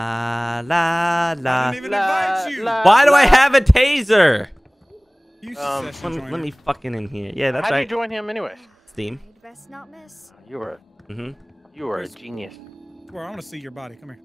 La la I didn't even La, invite you. la. Why do I have a taser? Um, Let me, let me fucking in here. Yeah, that's How'd right. you join him anyway? Steam. I'd best not miss. You were Mm-hmm. you were a genius. Well, I want to see your body. Come here.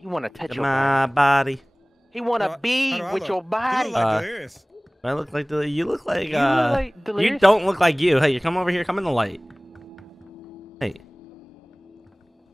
You want to touch your body. My body. He want to be how do I with look? your You body. look like Uh, Delirious. I look like the. You look like. you uh, look like you don't look like you. Hey, you come over here. Come in the light.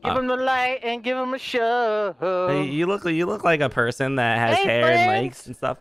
Give Uh, him the light and give him a show. Hey, you look you look like a person that has Hey, hair and legs and stuff.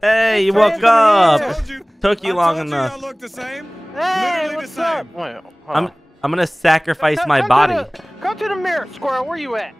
Hey, you friends, woke up. here. I told you. Took you I long told enough. You I look the same. Hey, Literally the what's up? same. Wait, hold I'm. I'm gonna sacrifice Come- my come to body. the- Come to the mirror, squirrel. Where you at?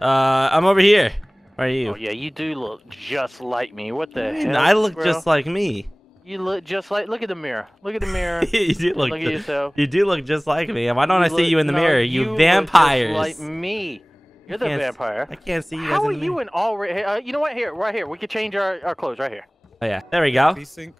Uh, I'm over here. Where are you? Oh yeah, you do look just like me. What the And hell? I look squirrel? just like me. You look just like. Look at the mirror. Look at the mirror. you do look. look at yourself. You do look just like me. Why don't I see look- you in the no, mirror? You, look vampires. Just like me. You're the can't vampire. I can't see you. How guys are in the you mirror. in all? Uh, you know what? Here, right here. We could change our, our clothes right here. Oh yeah. There we go. Be sync.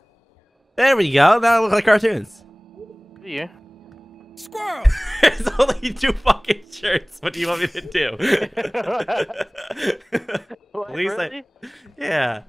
There we go. Now I look like cartoons. Do you? Squirrel. There's only two fucking shirts. What do you want me to do? What, At least I- yeah.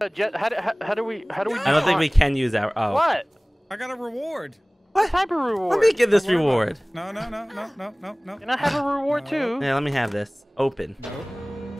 Uh, Jet, how, do, how, how do we? How do we? I don't think we can use our. Oh. What? I got a reward. What type of reward? Let me get this Don't worry about reward. No, no, no, no, no, no, no. Can I have a reward No. too? Yeah, let me have this. Open. No.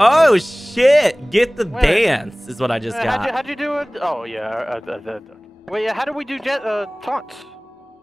Oh shit! Get the Wait. dance is what I just Uh, how'd, you, got. how'd you do it? Oh yeah. Uh, uh, wait. How do we do jet uh, taunts?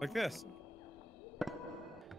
Like this.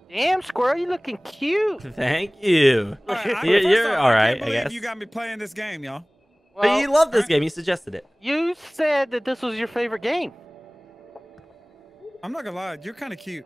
Damn, squirrel, you looking cute. Thank you. All right, I, You're- first you're off, all I can't I believe guess. You got me playing this game, y'all. But you Well, love this game. You suggested it. you said that this was your favorite game. I'm not gonna lie, you're kind of cute.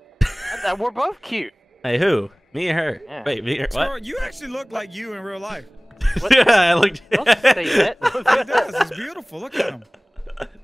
Uh, we're both cute. Hey, who? Me or her? Yeah. Wait, me or Squirrel, what? you actually look like you in real life. yeah, I looked. Don't say that. It does. It's beautiful. Look at him.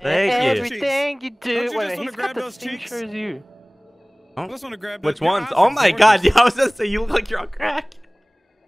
Thank and you. Everything you do. Don't you just wanna grab got the those same cheeks? shirt as you. I just want to grab. Which the, your ones? eyes Oh are my god! gorgeous. Yeah, I was gonna say you look like you're on crack.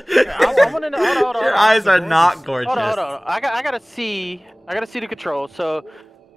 I, I want to know. Hold on, hold on, Your eyes are not gorgeous. Hold on, hold on. I got, I gotta see. I gotta see the controls. So,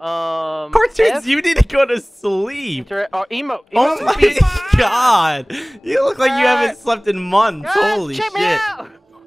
um. Cartoons, F, you need to go to sleep. interact- or emo. Oh my speed. god! You look like you haven't slept in months. Guys, Holy shit!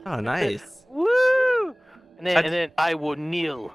Oh, nice. Woo! And then, I- and then I will kneel.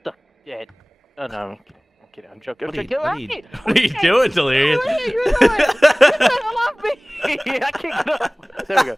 Stuck dead. Oh no, I'm kidding. I'm joking. I'm What are you, joking. are you, what are you doing, Delirious? What are you doing? Get the hell off me! I can't get up. There we go.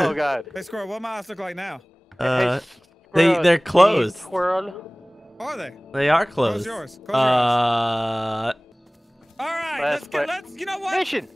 Oh god. Hey, Squirrel, what my eyes look like now? Uh, Hey, they- squirrel, they're hey, closed. Squirrel. Are they? they are Close closed. yours. Close your eyes. Uh, All right, Last let's get. Let's. You know what? Mission.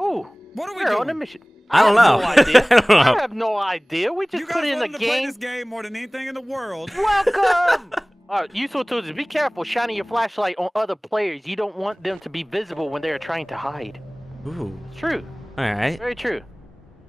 Ooh, What are we we're doing? on a mission. I don't have know. No idea. I don't know. I have no idea. We just you guys put in the wanted to play game. this game more than anything in the world. Welcome! Alright, useful tools. Be careful shining your flashlight on other players. You don't want them to be visible when they are trying to hide. ooh. It's true. All right. Very true.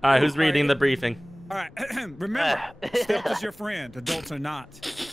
All right. Who's reading alright. the briefing? All right. Remember, stealth is your friend. Adults are not.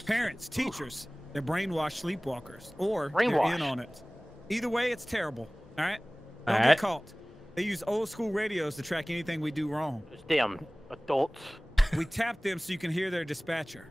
Parents, teachers, they're brainwashed sleepwalkers, or they're in on it. Either way, it's terrible. All right. Don't Alright. get caught. They use old school radios to track anything we do wrong. Those damn adults. We tap them so you can hear their dispatcher.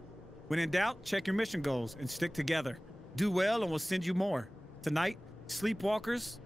When in doubt, check your mission goals and stick together. Do well, and we'll send you more. Tonight, sleepwalkers.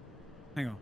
Hang on.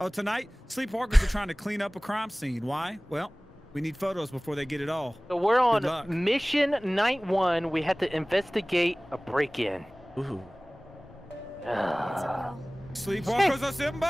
Oh, tonight, sleepwalkers are trying to clean up a crime scene. Why? Well, we need photos before they get it all. So we're on mission night one. We had to investigate a break-in. Ooh. What's up, y'all? Sleepwalkers assemble!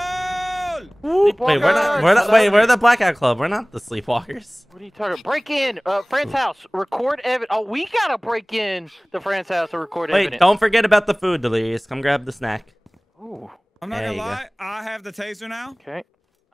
Wait, we're not. We're not. Wait, we're the Blackout Club. We're not the Sleepwalkers. What are you talking about? Break in. Uh, Fran's house. Record evidence. Oh, we gotta break in the Fran's house to record Wait, evidence. don't forget about the food, Delirious. Come grab the snack. Ooh. I'm not There gonna you go. lie, I have the taser now. Okay.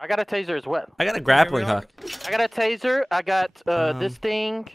I got a taser as well. I got a grappling hook. I got a taser. I got uh, this Um, thing,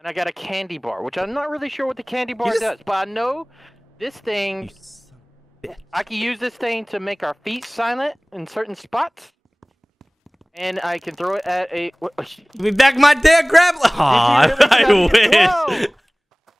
and I got a candy bar, which I'm not really sure what the candy bar just- does, but I know this You thing. Bitch. I can use this thing to make our feet silent in certain spots, and I can throw it at a. Give me back my damn grab. Aw, really I try to- wish. Whoa!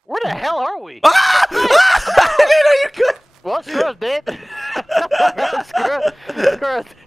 Where the hell are we? Ah! I didn't know you could. Well, Scrub's dead.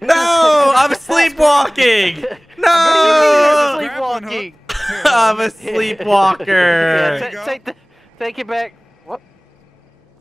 No, I'm sleepwalking. Oh! No, Sleepwalking. I'm a sleepwalker. There you take, the, take it back. What?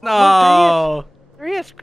No. There he is.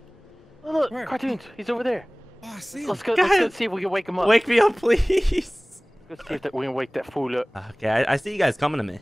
Oh, look, Where? cartoons. He's over there. Oh, I see him. Let's go. Let's go see if we can wake him up. Wake me up, please. Let's see if that, we can wake that fool up. Okay, I, I see you guys coming to me.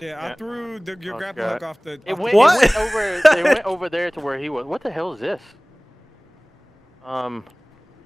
Yeah, I threw the, your Oh, grappling hook off the. It off the- went, What? it went over. It went over there to where he was. What the hell is this? Um.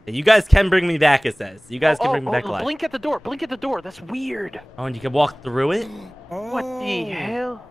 You guys can bring me back, it says. You guys can oh, bring me oh, back oh, alive. blink at the door. Blink at the door. That's weird. Oh, and you can walk through it? Oh. What the hell?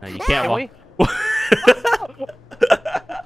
No, you can't Can walk.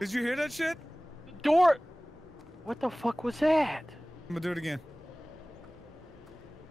we? what happened? Did you hear that shit? The door. What the fuck was that? I'm gonna do it again.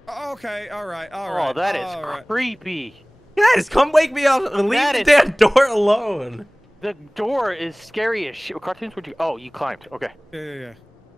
Oh, Okay, all right, all oh, right. that is all right. creepy. Guys, come wake me up and leave That the is- damn door alone. The door is scary as shit. Cartoons, would you? Oh, you climbed. Okay. Yeah, yeah, yeah.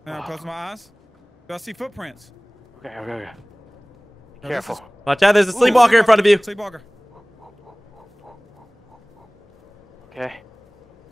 Now close my eyes. Do I see footprints? Okay. Okay. okay. Now, Careful. is- Watch out, there's a Ooh, sleepwalker in front of you. Sleepwalker. Okay.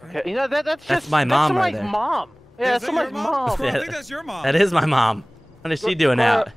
Okay. You know that that's That's just my mom right somebody's there. mom. Yeah, Is that's that somebody's your mom. Squirrel, I Yeah. think that's your mom. That is my mom. What is she doing uh, out?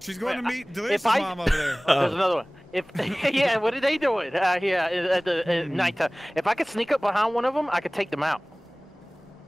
She's going to Wait, meet Delicious I- mom over there. Oh, there's another one. If yeah, what are they doing? Uh, yeah, at the Hmm. at nighttime. If I could sneak up behind one of them, I could take them out.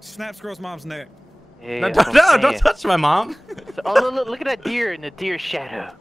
Snap Squirrel's mom's neck. Yeah, No, don't, no, don't touch my mom. So- oh, look, look, look at that deer in the deer shadow.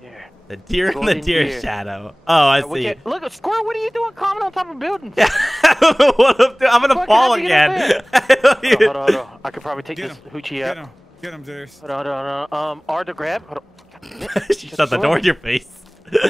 There. The deer in the deer deer. shadow. Oh, I We see. can- look, squirrel. What are you doing climbing on top of buildings? what I'm. I'm gonna fall how'd you get again. I Hold on, hold on, hold on. I could probably take Get this him. hoochie Get out. him. Get him, Darius. Hold on, hold on, hold on. Um, R to grab. Hold on. she shut the door in your face.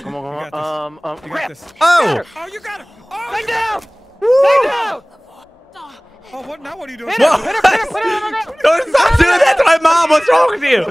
Come on, come on. Um, um, You got grab. Oh! Oh, you got him. Oh, Lay you down. got him. Lay down. Oh, what? Now what are you doing? Hit him. Hit him. Hit him. Put it on the. Don't stop doing that to my mom. What's wrong with you?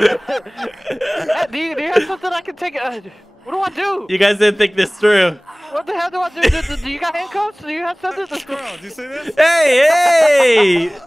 Uh, do, you, do you have something I can take? Uh, what do I do? You guys didn't think this through. What the hell do I do? Do, do, do you got handcuffs? Do you have something? What Squirrel, do you see this? Hey, hey!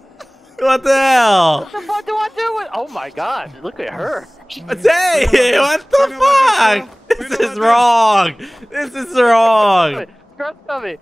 What the hell? What the fuck do I do with? Oh my god! Look at her. Hey, what the fuck? this, girl. We This know is wrong. This is wrong. Trust me.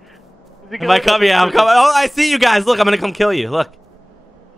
Is Am I good? coming? I'm coming. Oh, I see you guys. Look, I'm gonna come kill you. Look.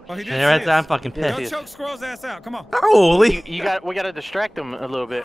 Oh, he did right. I'm fucking Yeah. Go pissed. choke Squirrel's ass out. Come on. Holy! You, you got. We got to distract them a little bit.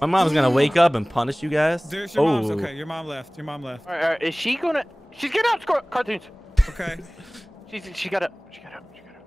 My mom's gonna wake up and punish you guys. Darius, your mom's Oh. okay. Your mom left. Your mom left. All right, all right. Is she gonna? She's getting up. Score cartoons. Okay. She's she got up. She got up. She got up.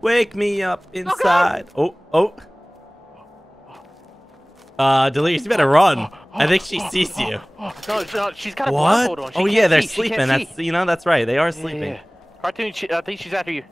Wake me up inside. Oh, oh. Uh, Delirious, you better run. I think she sees you. Oh, no, no, she's got a What? blindfold on. She Oh yeah, they're see. Sleeping. That's see. you know that's right. They are sleeping. yeah. Cartoon. She, I think she's after you.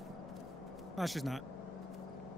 No, she's not.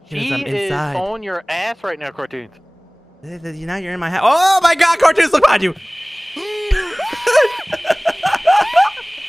Yes, She I'm is um, on your ass right now, cartoons. You know you're in my house. Oh my God, cartoons! Look behind you.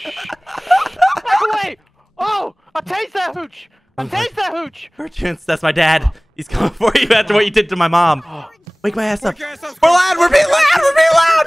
Back away! Oh, I taste that hooch. I taste that hooch. Cartoons, that's my dad. He's coming for you after what you did to my mom. Oh, Wake my ass up. Ass up, We're loud. We're being loud. We're being loud.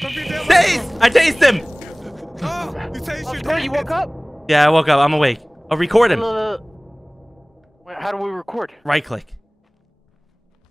Don't be dead. Taste! I taste him. Oh, you taste Oh, your Squirrel, you woke up? Yeah, I woke up. I'm awake. I'll record him. Uh, how do we record? Right click.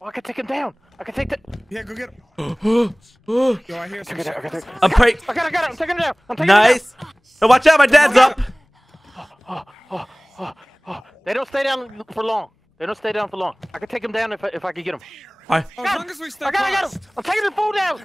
Oh, I can take him down. I can take the. Yeah, go get him. oh, Yo, I hear I some got it. I shit. got it. I'm pre- I got it. I got it. I'm taking him down. I'm taking Nice. Oh, watch out, my dad's up. him down. Oh, they don't stay down for long. They don't stay down for long. I can take him down if I, if I could get him. All right. As long as we stay I got, it, I got close. him. I'm taking the fool down.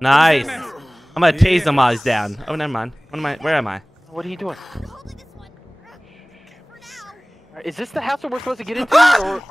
Nice. I'm gonna tase Yeah. him while he's down. Oh, never mind. What am I? Where am I? What are you doing? I'm holding this one. For now. Is this the house that we're supposed to get into? Ah! or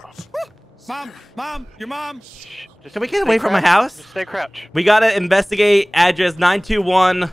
Mom, mom, your mom. just Can we get stay away from my house? Just stay crouched. We gotta investigate address 921.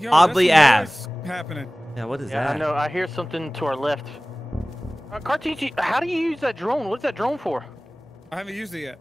Yo, Oddly there's some happening. Yeah, what is Yeah, that? I know. I hear something to our left. Uh, Cartoons, how do you use that drone? What's that drone for? I haven't used it yet.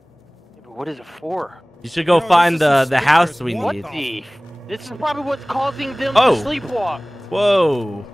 Yeah, but what is it for? You should go Yo, this find the the house we What need. What the? This is probably what's causing them Oh. to sleepwalk. Whoa.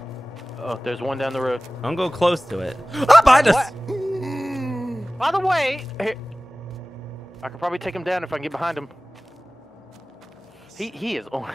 Oh, there's one down the road. Don't go close to it. Ah, behind us. By the way, here, I could probably take him down if I can get behind him. He he is on.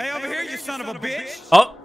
Hey, over here, you son of a bitch. Oh.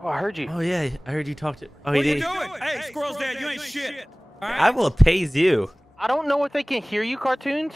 What? Oh, I heard you. Oh yeah, I heard you talk to. Oh, What he you did. doing? Hey, Squirrel's dad, you ain't shit. All I will tase you. I don't know if they can hear you, cartoons,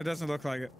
It doesn't look like it.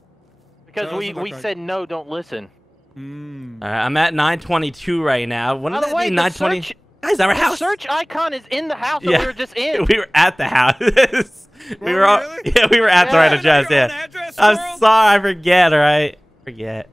because Doesn't we we like- said no, don't listen. Mm. All right, I'm at 922 right now. When By the way, be? the 920. search, Guys, our the house. search icon is in the house that Yeah. we were just in. we were at the house. we Were were. all- really? Yeah, we were at the right address. your Yeah. address, I'm sorry. I forget. All right. Forget.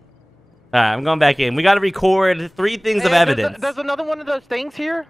All right, I'm going back in. We got to record three things of Hey, there's a- evidence. There's, another one of those things here.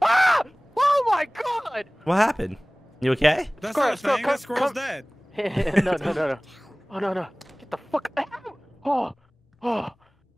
Ah! Oh my god! What happened? You okay? That's Squirrel, not a squirrel, thing. come- That squirrel's come- dead. no, no, no, no. Oh no, no. Get the fuck out. Oh, oh,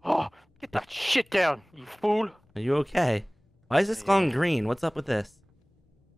oh. Get that shit down, you fool. Are you okay? Why is this glowing green? What's up with this?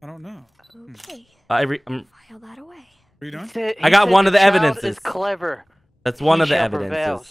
I don't know. Okay, Uh, I re- um, file that away. Are you He done? said- I got said one of the child evidences. Is clever. that's one He of the evidences. prevail.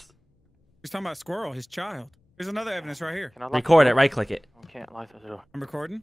Evidences. He's talking about squirrel, his child. There's another evidence right here. Can I Record it. Right click it. I can't lock the door. I'm recording.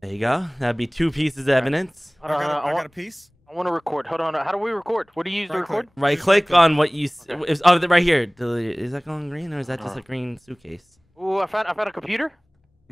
There you go. That'd be two pieces of evidence. I Hold on, got, hold a, I I, got a piece. I want to record. Hold on. How do we record? What do you use to record? click. Right click click. on what you. s Okay. is- oh, right here. Is that going green or is that just Uh. a green suitcase? Ooh, I found I found a computer.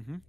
Mhm.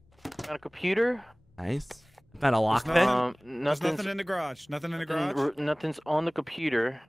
Found a computer. Nice. I found a lock nothing- pick. Um, There's nothing's, nothing in the garage. Nothing in the garage. r- nothing's on the computer.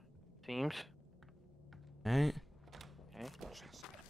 Seems. Alright.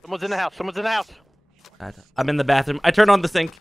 Someone's in the house. Someone's in the house. I'm in the bathroom. I turned on the sink.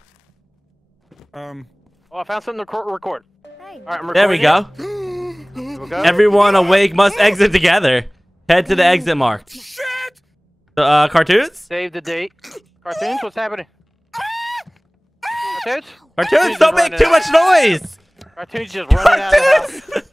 Um. Oh, I found something to record. record. Hey, All right, I'm There we recording go. we go. Everyone awake must exit together. Head to the exit mark. Shit! Uh, cartoons? Save the date. Cartoons, what's happening? Cartoons? Cartoons, don't make too out. much noise! Cartoons just running out of the house.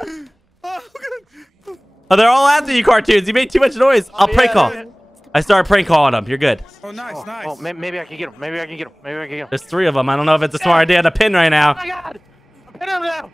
Cartoons! Oh, oh, they're all after you, cartoons. You made too much noise. I'll yeah, prank call. Yeah. I started prank calling them. You're good. oh nice, Oh, nice. oh, may- maybe I can get him. Maybe I can get him. Maybe I can get him. There's three of them. I don't know if it's a smart idea to pin right now. Oh my god! I'm pinning him now!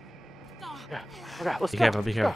Okay, okay, let's Be go. careful, be careful.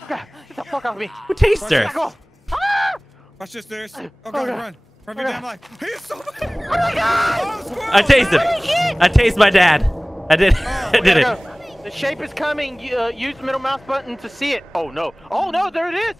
go. Okay, get the fuck off of me. Who taster? Back off. Ah! Watch this, stairs. Oh, Oh, God, God. run. Run me Okay. damn life. He's so Oh my god! Oh! I tased him. I tased my dad. I did. I did it. go. The shape is coming. You, Uh, use the middle mouse button to see it. Oh no. Oh no, there it is.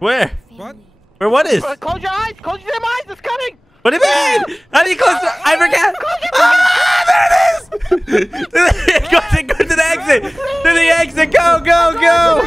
Where? What? Where? What is? Close your eyes. Close your damn eyes. It's coming. What do you mean? How do you close? The, I forgot. Ah, there it is. go, to, go to the exit. To the exit. Go, go, go.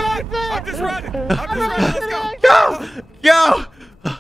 I'm just running. I'm just running. Let's Go, go. go.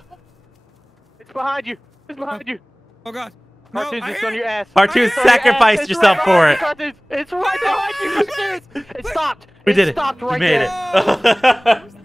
It's behind you. It's behind you. Oh, God. No, Cartoons, I it's on your ass. Cartoons, It's your ass. sacrifice yourself right for it. you, Cartoons. It's right behind you, Cartoons. It stopped. We it did it. stopped We made there. it.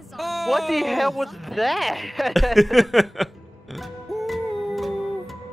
What the hell was that?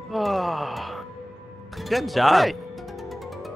oh. Good job. Hey,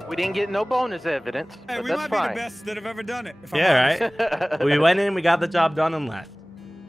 we didn't get no bonus evidence, Hey, but we that's might fine. be the best that have ever done it. if I'm Yeah, right. We went in, we got the job done, and left.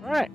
All right.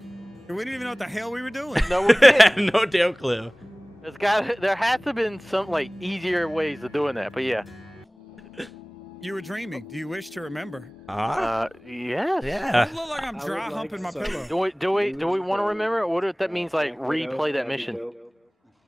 We didn't even know what the hell we were doing. No, we did. no damn clue. There's got there has to been some like easier ways of doing that, but yeah. You were dreaming. Do you wish to remember? Ah, Uh, yes. yeah. I look like I'm I would dry like humping my pillow. Do we do we do we want to remember? it? What if that means like replay that mission?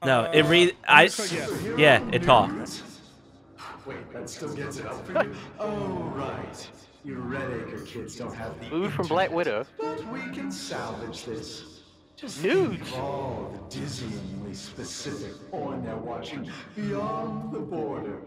No, Uh, it re. I'm I. gonna click yes. Yeah, it talks. Wait, that still gets it up for you? oh, right. You Redacre kids don't have the Food from Black. Widow. But we can salvage this. Just Nudes. think of all the dizzyingly specific porn they're watching beyond the border.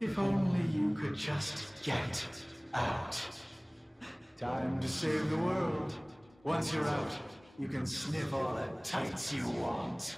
If only you could just get out. Time to save the world. Once you're out, you can sniff all the tights you want.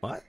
What?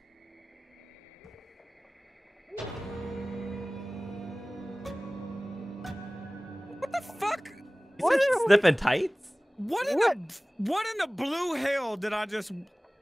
What the fuck? You said sniffing tights? What in What? the what in the blue hell did I just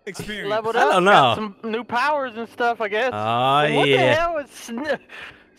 experience? Leveled I up. don't got know. some new powers and stuff, I guess. Oh And what the hell is sni-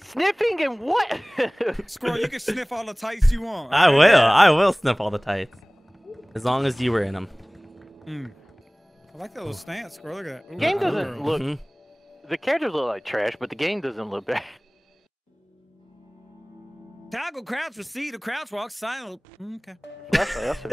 sniffing and what? Squirrel, you can sniff all the tights you want. I will. I will sniff all the tights. As long as you were in them. Mm. I like that little stance, Squirrel. Look at that. Ooh, game girl. doesn't look. Mhm. The characters look like trash, but the game doesn't look bad. Toggle crouch, proceed the crouch walk silent. Okay. Flashlight also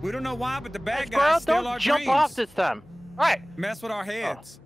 We don't know why, but the bad Squirrel, guys steal don't our jump dreams. off this time. All right. Mess with our oh. heads.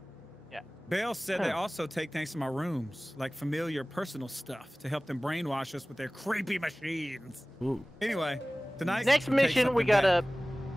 Yeah. Bell said they hmm. also take things from our rooms, like familiar personal stuff, to help them brainwash us with their creepy machines. Ooh. Anyway, tonight. Next take mission, we gotta.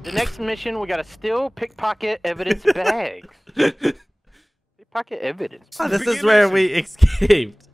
The next mission, we gotta steal pickpocket evidence bags. Pickpocket evidence. Oh, this is where mission. we escaped.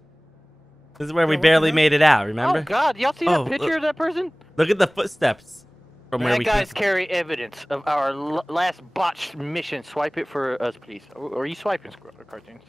This is where we Yeah, what barely made it out. Remember? Oh God, y'all see Oh, that picture look- of that person? Look at the footsteps from where that we guy's came. carry evidence of our l- last botched mission. Swipe it for us, please. Or, or are you swiping, Squirrel Cartoon?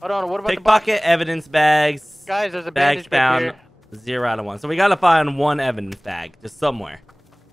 Hold on. What about the box? Pickpocket evidence bags. Guys, there's a Bags found. here. Zero out of one. So we gotta find one evidence bag just somewhere.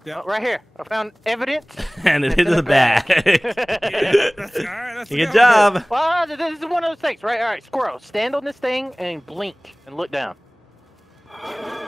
Yeah. Uh, right here. I found evidence. and it It's hit in the the bag. That's, all right, that's Good job. Well, this is one of those things, right? All right, squirrel, stand on this thing and blink and look down.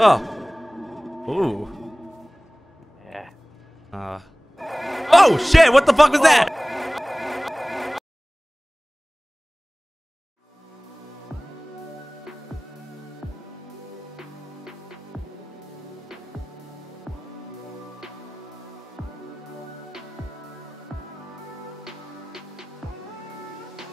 Oh. Ooh. Uh. Oh shit! What the fuck was that?